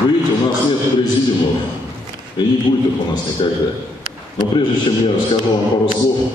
Вы видите, у нас нет президиума, и не будет их у нас никогда. Но прежде чем я скажу вам пару слов,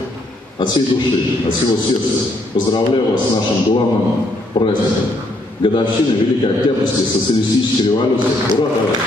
от всей души, от всего сердца поздравляю вас с нашим главным праздником – годовщиной Великой Октябрьской социалистической революции. Ура, товарищи!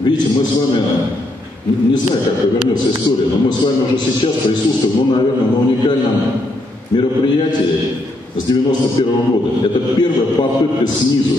Видите, мы с вами, не знаю, как повернется история, но мы с вами уже сейчас присутствуем, ну, наверное, на уникальном мероприятии с 91 года. Это первая попытка снизу,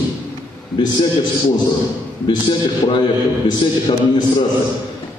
без всяких спонсоров, без всяких проектов, без всяких администраций,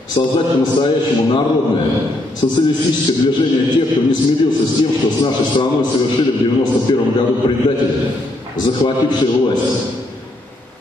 создать по-настоящему народное социалистическое движение тех, кто не смирился с тем, что с нашей страной совершили в 91 году предатели, захватившие власть,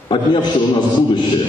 отнявшие у нас будущее,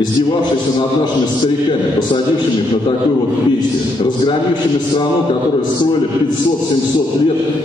издевавшийся над нашими стариками, посадившими их на такую вот пенсию, разгромившими страну, которую строили 500-700 лет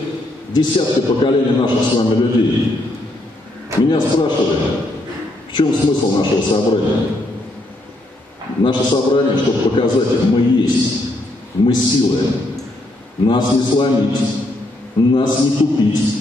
десятки поколений наших с вами людей. Меня спрашивали, в чем смысл нашего собрания? Наше собрание, чтобы показать мы есть, мы силы, нас не сломить, нас не купить.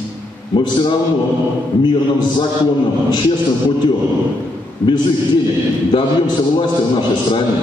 Мы все равно мирным, законным, честным путем без их денег добьемся власти в нашей стране,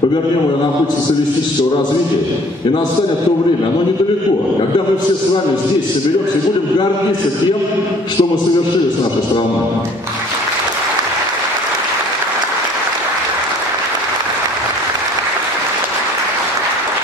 повернем ее на путь социалистического развития, и настанет то время, оно недалеко, когда мы все с вами здесь соберемся и будем гордиться тем, что мы совершили с нашей страной.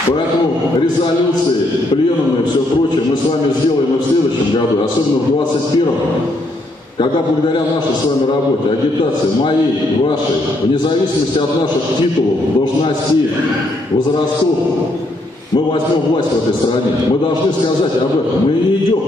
Поэтому резолюции, пленумы и все прочее мы с вами сделаем и в следующем году, особенно в 2021 когда благодаря нашей с вами работе, агитации, моей, вашей, вне зависимости от наших титулов, должностей, возрастов, мы возьмем власть в этой стране. Мы должны сказать об этом. Мы не идем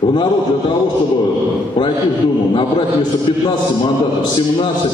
в народ для того, чтобы пройти в Думу, набрать вместо 15 мандатов 17,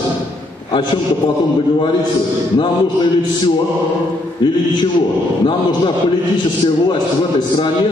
о чем-то потом договориться. Нам нужно или все, или ничего. Нам нужна политическая власть в этой стране,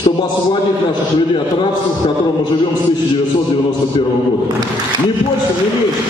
чтобы освободить наших людей от рабства, в котором мы живем с 1991 года. Ни больше, ни меньше.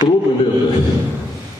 Трудно ли это?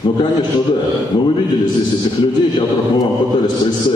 Ну, конечно, да. Но вы видели здесь этих людей, которых мы вам пытались представить.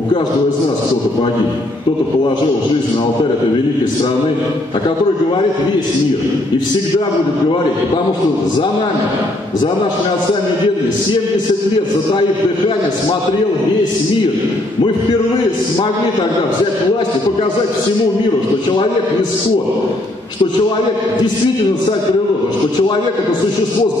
Каждого из нас кто-то погиб, кто-то положил жизнь на алтарь этой великой страны, о которой говорит весь мир и всегда будет говорить, потому что за нами, за нашими отцами и дедами 70 лет, затаив дыхание, смотрел весь мир. Мы впервые смогли тогда взять власть и показать всему миру, что человек не скот, что человек действительно царь природы, что человек это существо с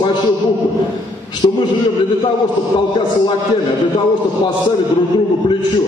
большой буквы, что мы живем не для того, чтобы толкаться локтями, а того, чтобы поставить друг другу плечо.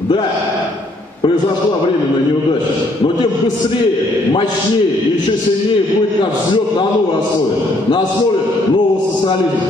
Да, произошла временная неудача, но тем быстрее, мощнее еще сильнее будет наш взлет на новой основе, на основе нового социализма.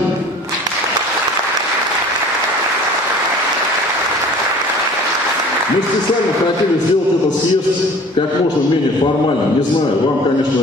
Мы специально хотели сделать этот съезд как можно менее формальным. Не знаю, вам, конечно,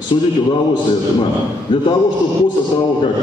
судить удалось ли это нам. Для того, чтобы после того, как,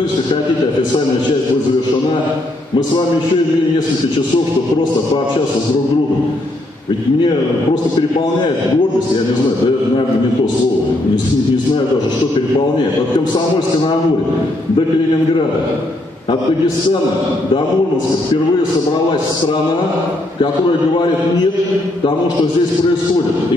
если хотите, официальная часть будет завершена, мы с вами еще имели несколько часов, чтобы просто пообщаться с друг другом. Ведь мне просто переполняет гордость, я не знаю, да наверное, не то слово, не, не знаю даже, что переполняет. От Комсомольска на Амуре до Калининграда, от Дагестана до Мурманска впервые собралась страна, которая говорит «нет» тому, что здесь происходит, и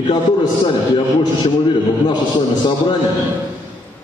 которая станет, я больше чем уверен, вот наше с вами собрание,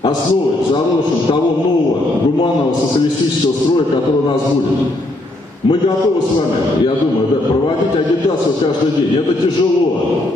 основой, зародышем того нового гуманного социалистического строя, который у нас будет. Мы готовы с вами, я думаю, да, проводить агитацию каждый день. Это тяжело.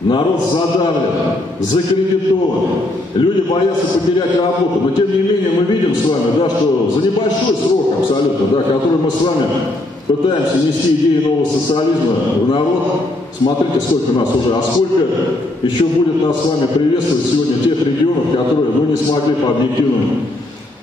Народ задавлен, закредитован. Люди боятся потерять работу. Но тем не менее мы видим с вами, да, что за небольшой срок абсолютно, да, который мы с вами пытаемся нести идеи нового социализма в народ, смотрите, сколько нас уже, а сколько еще будет нас с вами приветствовать сегодня тех регионов, которые ну, не смогли по объективным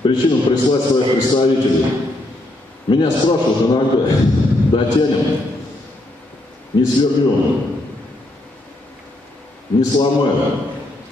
причинам прислать своих представителей. Меня спрашивают иногда, дотянем, не свернем не сломаем.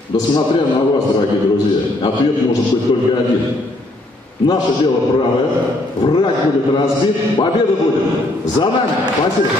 Да смотря на вас, дорогие друзья, ответ может быть только один. Наше дело правое, враг будет разбит, победа будет за нами. Спасибо.